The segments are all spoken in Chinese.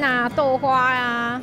丁啊、豆花啊、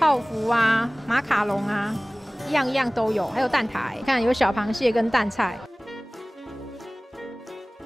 泡芙啊、马卡龙啊，样样都有，还有蛋挞，看有小螃蟹跟蛋菜，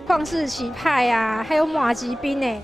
旷世奇派啊，还有马吉冰呢。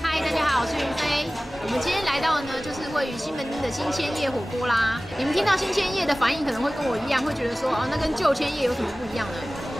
嗨，大家好，我是云飞。我们今天来到的呢，就是位于西门町的新千叶火锅啦。你们听到新千叶的反应，可能会跟我一样，会觉得说，哦，那跟旧千叶有什么不一样呢？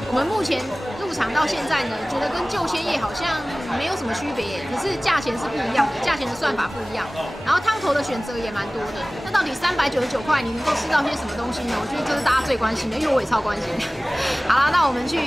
我们目前入场到现在呢，觉得跟旧千叶好像没有什么区别，可是价钱是不一样的，价钱的算法不一样，然后汤头的选择也蛮多的。那到底三百九十九块你能够吃到些什么东西呢？我觉得这是大家最关心的，因为我也超关心。好了，那我们去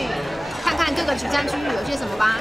看看各个取餐区域有些什么吧。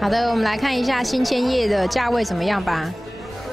好的，我们来看一下新千叶的价位怎么样吧。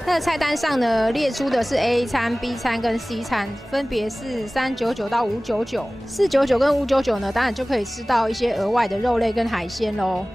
它的菜单上呢，列出的是 A 餐、B 餐跟 C 餐，分别是三九九到五九九。四九九跟五九九呢，当然就可以吃到一些额外的肉类跟海鲜喽。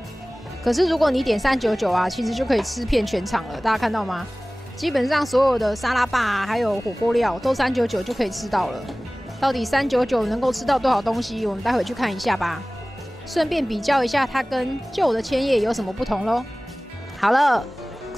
可是如果你点三九九啊，其实就可以吃遍全场了。大家看到吗？基本上所有的沙拉吧还有火锅料都三九九就可以吃到了。到底三九九能够吃到多少东西？我们待会去看一下吧。顺便比较一下它跟旧的千叶有什么不同喽。好了。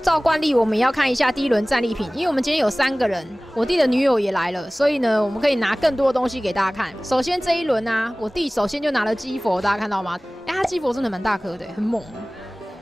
照惯例，我们要看一下第一轮战利品，因为我们今天有三个人，我弟的女友也来了，所以呢，我们可以拿更多的东西给大家看。首先这一轮啊，我弟首先就拿了鸡佛，大家看到吗？哎，他鸡佛真的蛮大颗的，很猛。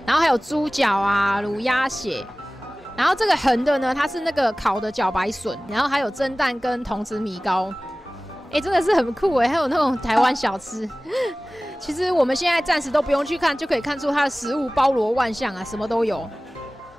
然后还有猪脚啊、卤鸭血，然后这个横的呢，它是那个烤的茭白笋，然后还有蒸蛋跟童子米糕，哎，真的是很酷哎，还有那种台湾小吃。其实我们现在暂时都不用去看，就可以看出它的食物包罗万象啊，什么都有。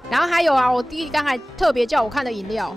然后还有啊，我弟弟刚才特别叫我看的饮料，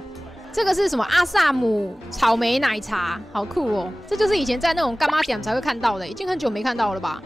这个是什么？阿萨姆草莓奶茶，好酷哦！这就是以前在那种干妈点才会看到的，已经很久没看到了吧？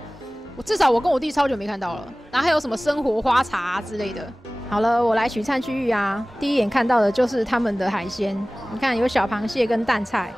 我至少我跟我弟超久没看到了。然后还有什么生活花茶之类的。好了，我来取餐区域啊，第一眼看到的就是他们的海鲜，你看有小螃蟹跟蛋菜，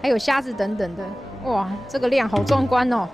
还有虾子等等的，哇，这个量好壮观哦！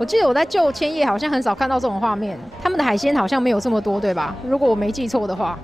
我记得我在旧千叶好像很少看到这种画面，他们的海鲜好像没有这么多，对吧？如果我没记错的话，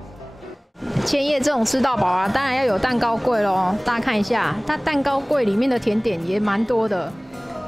千叶这种吃到饱啊，当然要有蛋糕柜喽。大家看一下，它蛋糕柜里面的甜点也蛮多的，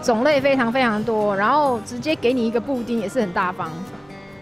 种类非常非常多，然后直接给你一个布丁也是很大方，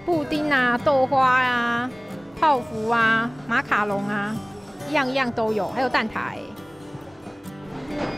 布丁啊、豆花啊、泡芙啊、马卡龙啊，样样都有，还有蛋挞。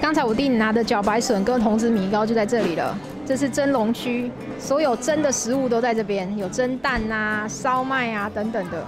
刚才我弟拿的茭白笋跟童子米糕就在这里了。这是蒸笼区，所有蒸的食物都在这边，有蒸蛋啊、烧麦啊等等的，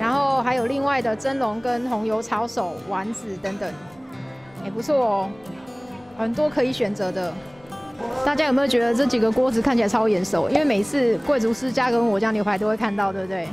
然后还有另外的蒸笼跟红油抄手丸子等等，也不错哦，很多可以选择的。大家有没有觉得这几个锅子看起来超眼熟？因为每次贵族世家跟我家牛排都会看到，对不对？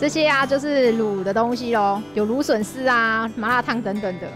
这些啊就是卤的东西喽，有芦笋丝啊、麻辣烫等等的。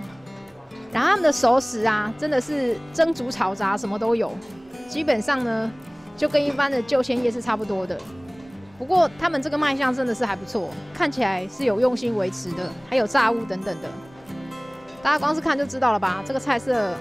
然后他们的熟食啊，真的是蒸、煮、炒、炸，什么都有。基本上呢，就跟一般的旧千叶是差不多的。不过他们这个卖相真的是还不错，看起来是有用心维持的，还有炸物等等的。大家光是看就知道了吧？这个菜色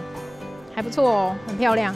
还不错哦，很漂亮。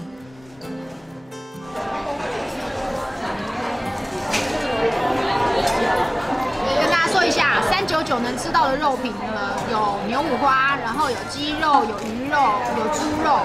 三九九能吃到的肉品呢，有牛五花，然后有鸡肉、有鱼肉、有猪肉，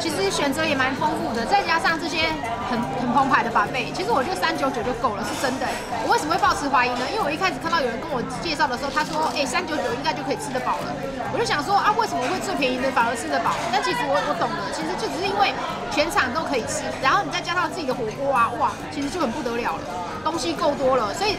其实选择也蛮丰富的。再加上这些很很澎湃的板贝，其实我觉得三九九就够了，是真的。我为什么会抱持怀疑呢？因为我一开始看到有人跟我介绍的时候，他说，哎，三九九应该就可以吃得饱了。我就想说啊，为什么会最便宜的反而吃得饱？但其实我我懂了，其实就只是因为全场都可以吃，然后你再加上自己的火锅啊，哇，其实就很不得了了，东西够多了，所以。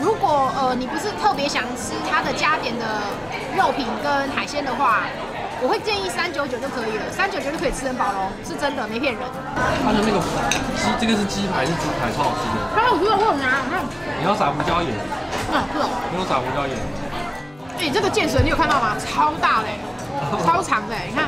如果呃你不是特别想吃它的加点的肉品跟海鲜的话，我会建议三九九就可以了，三九九就可以吃很饱喽，是真的没骗人。它的那个鸡，这个是鸡排是猪排，超好吃的。它有我有拿，看。你要撒胡椒盐。嗯，是哦。没有撒胡椒盐。哎，这个剑神你有看到吗？超大嘞，超长的，你看。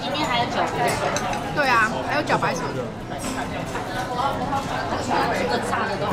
里面还有茭白笋。对啊，还有茭白笋。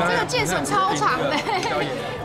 这个剑笋超长的，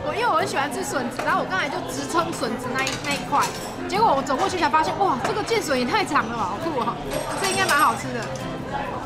我因为我很喜欢吃笋子，然后我刚才就直冲笋子那一那一块，结果我走过去才发现，哇，这个剑笋也太长了吧，好酷啊！这应该蛮好吃的，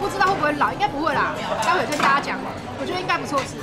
不知道会不会老，应该不会啦，待会跟大家讲，我觉得应该不错吃。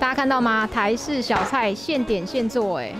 大家看到吗？台式小菜现点现做，哎，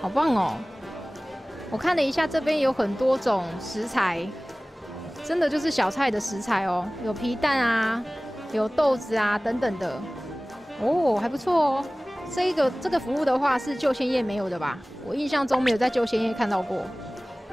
好棒哦！我看了一下，这边有很多种食材，真的就是小菜的食材哦，有皮蛋啊，有豆子啊等等的，哦，还不错哦。这个这个服务的话是旧鲜叶没有的吧？我印象中没有在旧鲜叶看到过。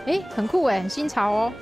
哎，很酷哎，很新潮哦。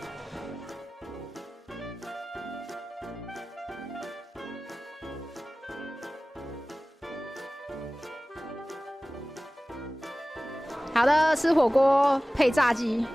好的，吃火锅配炸鸡，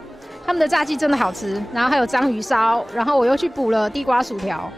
他们的炸鸡真的好吃。然后还有章鱼烧，然后我又去补了地瓜薯条。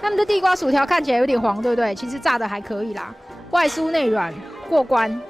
他们的地瓜薯条看起来有点黄，对不对？其实炸的还可以啦，外酥内软，过关。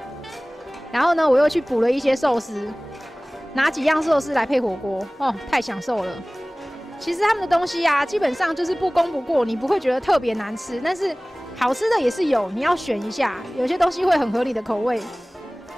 然后呢，我又去补了一些寿司，拿几样寿司来配火锅，哦，太享受了。其实他们的东西啊，基本上就是不攻不过，你不会觉得特别难吃，但是好吃的也是有，你要选一下，有些东西会很合理的口味。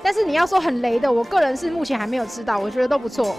但是你要说很雷的，我个人是目前还没有吃到，我觉得都不错，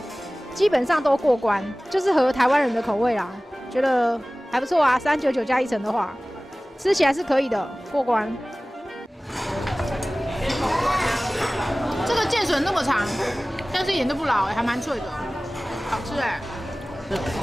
基本上都过关，就是合台湾人的口味啦，觉得还不错啊。三九九加一层的话，吃起来是可以的，过关。这个剑笋那么长，但是一点都不老，还蛮脆的，好吃哎。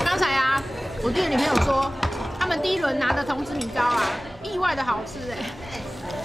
刚才啊，我记得女朋友说，他们第一轮拿的童子米糕啊，意外的好吃哎。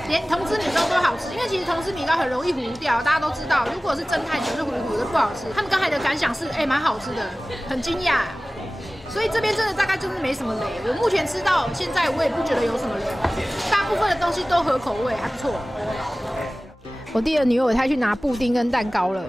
连同汁米糕都好吃，因为其实同汁米糕很容易糊掉，大家都知道。如果是蒸太久，就糊糊的不好吃。他们刚才的感想是，哎，蛮好吃的，很惊讶。所以这边真的大概就是没什么雷。我目前吃到现在，我也不觉得有什么雷，大部分的东西都合口味，还不错。我弟的女友她去拿布丁跟蛋糕了，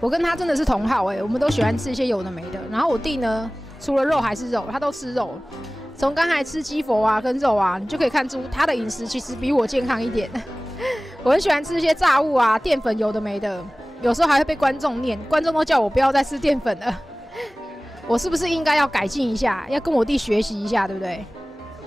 我跟他真的是同好哎，我们都喜欢吃一些有的没的。然后我弟呢，除了肉还是肉，他都吃肉。从刚才吃鸡佛啊跟肉啊，你就可以看出他的饮食其实比我健康一点。我很喜欢吃一些炸物啊，淀粉有的没的，有时候还会被观众念，观众都叫我不要再吃淀粉了。我是不是应该要改进一下，要跟我弟学习一下，对不对？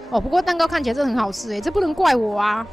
哦，不过蛋糕看起来真的很好吃哎，这不能怪我啊。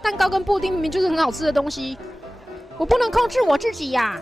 蛋糕跟布丁明明就是很好吃的东西，我不能控制我自己呀。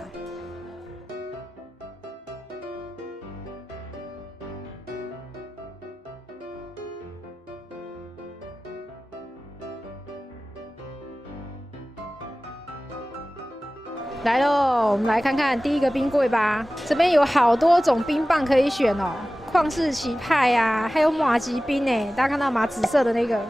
来喽，我们来看看第一个冰柜吧。这边有好多种冰棒可以选哦，旷世奇派呀，还有马吉冰呢。大家看到吗？紫色的那个，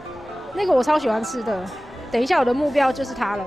那个我超喜欢吃的。等一下，我的目标就是它了。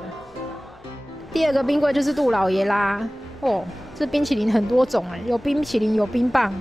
第二个冰柜就是杜老爷啦。哦，这冰淇淋很多种哎，有冰淇淋，有冰棒，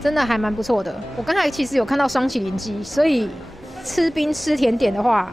真的还蛮不错的。我刚才其实有看到双淇淋机，所以吃冰吃甜点的话，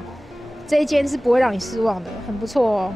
这一间是不会让你失望的，很不错哦。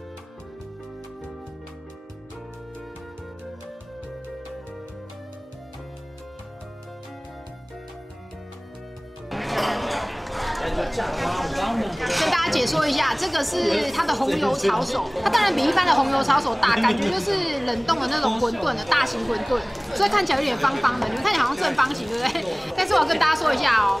跟大家解说一下，这个是它的红油炒手，它当然比一般的红油炒手大，感觉就是冷冻的那种馄饨的大型馄饨，所以看起来有点方方的。你们看起来好像正方形，对不对？但是我跟大家说一下哦，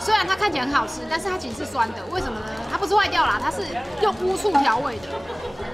虽然它看起来很好吃，但是它其实是酸的。为什么呢？它不是坏掉啦，它是用乌醋调味的。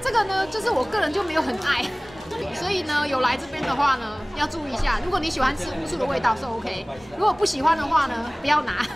这个呢，就是我个人就没有很爱，所以呢，有来这边的话呢，要注意一下。如果你喜欢吃乌醋的味道是 OK，如果不喜欢的话呢，不要拿。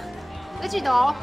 要记得哦。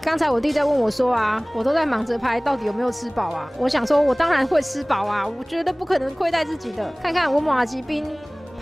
刚才我弟在问我说啊，我都在忙着拍，到底有没有吃饱啊？我想说，我当然会吃饱啊，我觉得不可能亏待自己的。看看我马吉冰、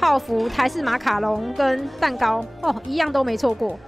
泡芙、台式马卡龙跟蛋糕，哦，一样都没错过。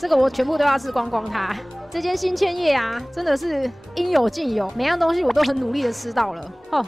这个我全部都要吃光光它。这间新千叶啊，真的是应有尽有，每样东西我都很努力的吃到了，哦，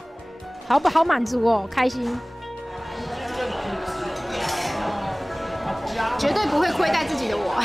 好不好满足哦，开心，绝对不会亏待自己的我。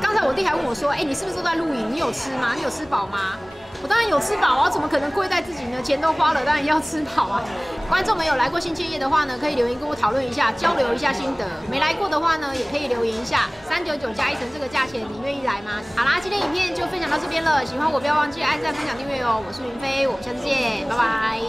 刚才我弟还问我说，哎，你是不是都在露营？你有吃吗？你有吃饱吗？我当然有吃饱啊，怎么可能亏待自己呢？钱都花了，当然要吃饱啊。观众们有来过新千叶的话呢，可以留言跟我讨论一下，交流一下心得。没来过的话呢，也可以留言一下，三九九加一层这个价钱，你愿意来吗？好啦，今天影片就分享到这边了，喜欢我不要忘记按赞、分享、订阅哦。我是云飞，我们下次见，拜拜。